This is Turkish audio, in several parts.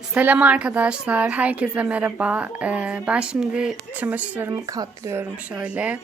Selam arkadaşlar, herkese merhaba. Ee, ben şimdi çamaşırlarımı katlıyorum şöyle.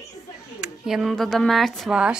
Yanında da Mert var.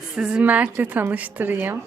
Sizi Mert'le tanıştırayım.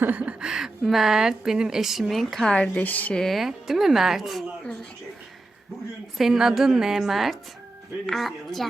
Mert benim eşimin kardeşi. Değil mi Mert? Senin adın ne Mert? Amca.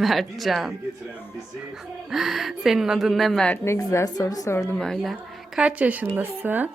Mertcan. Senin adın ne Mert? Ne güzel soru sordum öyle. Kaç yaşındasın?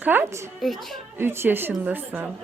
Kaç? Üç. 3 yaşındasın.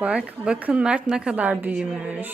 Bak, bakın Mert ne kadar büyümüş.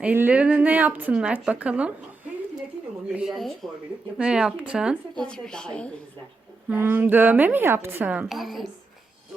Ellerine ne yaptın Mert bakalım? Ne yaptın? Hiçbir şey. Hmm, dövme mi yaptın? Evet.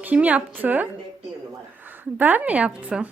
Kim yaptı? Ben mi yaptım?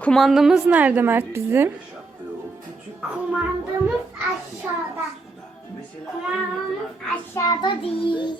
Kumandamız nerede Mert bizim? Kumandamız aşağıda. Aşağıda değil.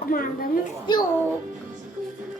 Kumandamız yok.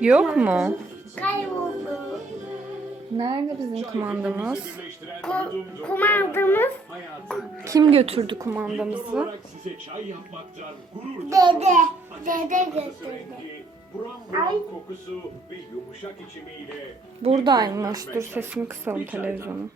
Yok mu? Kayboldu. Nerede bizim kumandamız? Ku- kumandamız Kim götürdü kumandamızı? dede. Dede götürdü. Ay. Buradaymış. Dur sesini kısalım televizyonu.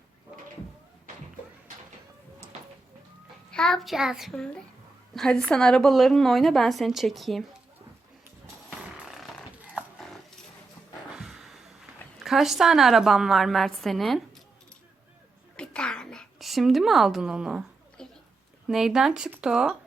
Ne yapacağız şimdi? Hadi sen arabalarınla oyna ben seni çekeyim. Kaç tane araban var Mert senin? Bir tane. Şimdi mi aldın onu? Evet. Neyden çıktı o?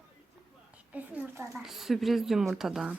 Biz ortada. Sürpriz yumurtadan.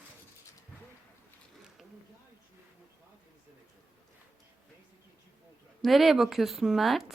Nereye bakıyorsun Mert?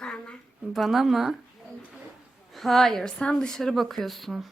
Sana. Bana mı? Hayır, sen dışarı bakıyorsun.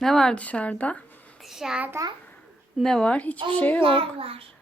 Ne var dışarıda? Dışarıda Ne var? Hiçbir şey evler yok. var.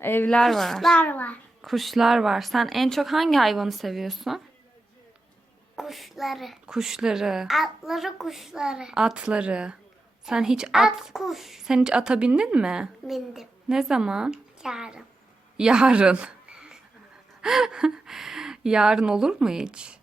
Evler var. Kuşlar var. Kuşlar var. Sen en çok hangi hayvanı seviyorsun? Kuşları. Kuşları, Atları kuşları. atları. Sen hiç at, At kuş. sen hiç ata bindin mi? Bindim. Ne zaman? Yarın. Yarın. Yarın olur mu hiç?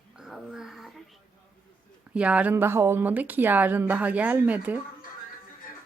Yarın daha olmadı ki. Yarın daha gelmedi.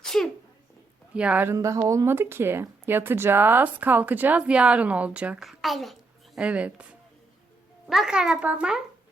Çim. Yarın daha olmadı ki. Yatacağız, kalkacağız, yarın olacak. Evet. Evet. Bak arabama.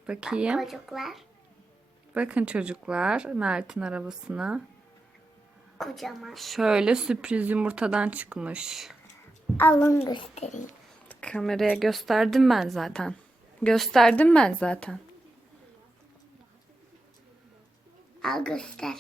Bakayım. Çocuklar. Bakın çocuklar Mert'in arabasına. Kocaman. Şöyle sürpriz yumurtadan çıkmış. Alın göstereyim. Kameraya gösterdim ben zaten. Gösterdim ben zaten. Al göster.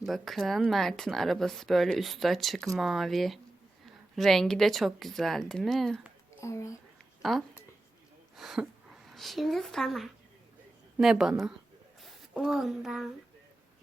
Bakın Mert'in arabası böyle üstü açık mavi. Rengi de çok güzel değil mi? Evet. Al. Şimdi sana. Ne bana? Ondan.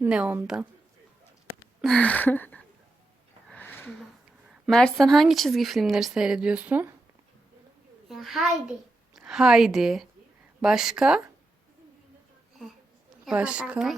Ne ondan? Mert sen hangi çizgi filmleri seyrediyorsun? Haydi. Haydi. Başka? Başka?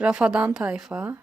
Rafadan Tayfa.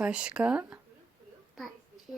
Başka? Başka.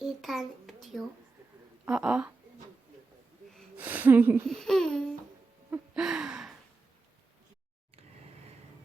İnternet bitiyor. Aa.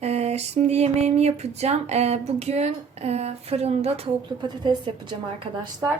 Ee, şimdi yemeğimi yapacağım. Ee, bugün e, fırında tavuklu patates yapacağım arkadaşlar.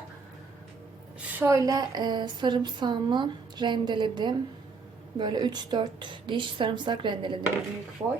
Şöyle e, sarımsağımı rendeledim. Böyle 3-4 diş sarımsak rendeledim büyük boy.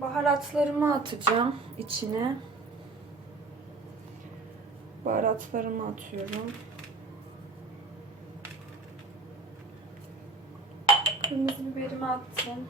Baharatlarımı atacağım içine. Baharatlarımı atıyorum. Kırmızı biberimi attım.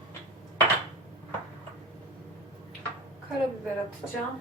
Karabiber atacağım.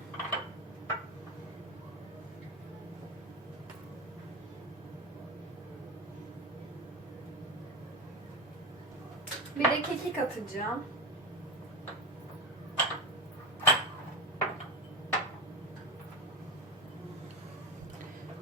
Bir de kekik atacağım.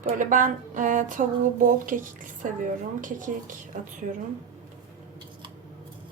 Böyle ben e, tavuğu bol kekikli seviyorum. Kekik atıyorum.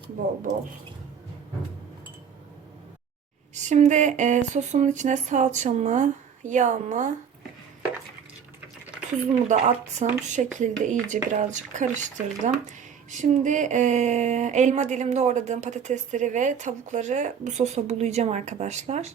Bol bol. Şimdi e, sosumun içine salçamı, yağımı, tuzumu da attım. Şu şekilde iyice birazcık karıştırdım. Şimdi eee, elma dilim doğradığım patatesleri ve tavukları bu sosa bulayacağım arkadaşlar.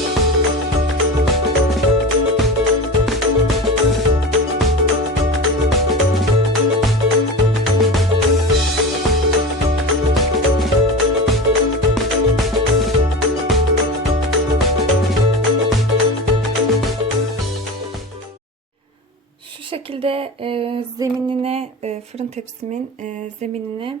Şu şekilde e, zeminine, e, fırın tepsimin e, zeminine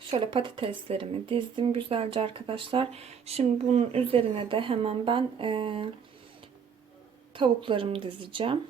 şöyle patateslerimi dizdim güzelce arkadaşlar. Şimdi bunun üzerine de hemen ben e, tavuklarımı dizeceğim.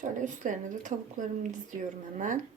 Şöyle üstlerine de tavuklarımı diziyorum hemen.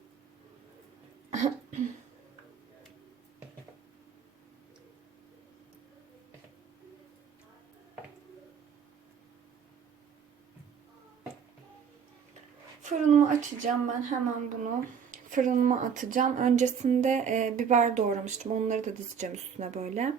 Fırınımı açacağım ben hemen bunu fırınıma atacağım. Öncesinde e, biber doğramıştım. Onları da dizeceğim üstüne böyle.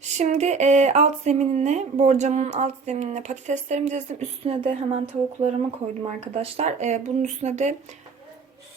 Şimdi e, alt zeminine, borcamın alt zeminine patateslerimi dizdim. Üstüne de hemen tavuklarımı koydum arkadaşlar. E, bunun üstüne de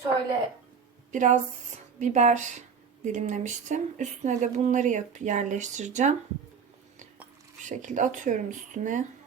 şöyle biraz biber dilimlemiştim. Üstüne de bunları yerleştireceğim. Bu şekilde atıyorum üstüne.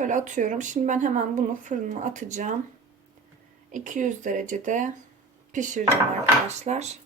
Şöyle atıyorum. Şimdi ben hemen bunu fırına atacağım. 200 derecede pişireceğim arkadaşlar.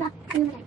Bak bunu da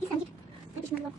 Git sen git. Hadi şuna bak.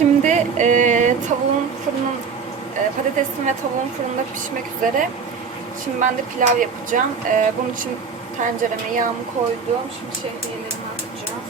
Şimdi e, tavuğun fırının e, patatesim ve tavuğun fırında pişmek üzere. Şimdi ben de pilav yapacağım. E, bunun için tencereme yağımı koydum. Şimdi şehriyelerimi atacağım.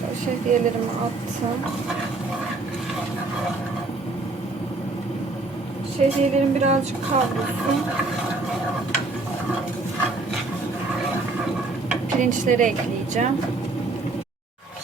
Şöyle şehriyelerimi attım. Şehriyelerim birazcık kavrulsun. Pirinçleri ekleyeceğim.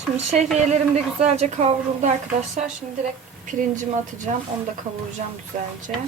Şimdi şehriyelerim de güzelce kavruldu arkadaşlar. Şimdi direkt pirincimi atacağım. Onu da kavuracağım güzelce.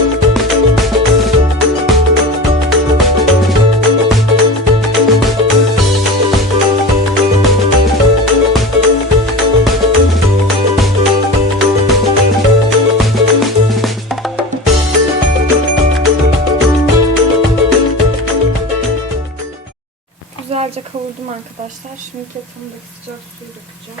Güzelce kavurdum arkadaşlar. Şimdi kettle'ımdaki sıcak suyu dökeceğim.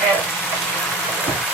Şöyle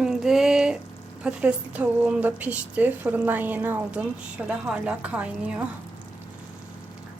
Şimdi patatesli tavuğum da pişti. Fırından yeni aldım. Şöyle hala kaynıyor.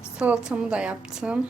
Salatamı da yaptım.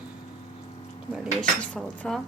Böyle yeşil salata.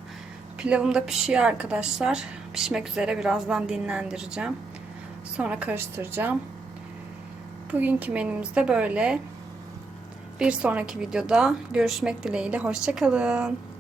Pilavım da pişiyor arkadaşlar. Pişmek üzere birazdan dinlendireceğim. Sonra karıştıracağım. Bugünkü menümüz de böyle. Bir sonraki videoda görüşmek dileğiyle. Hoşçakalın.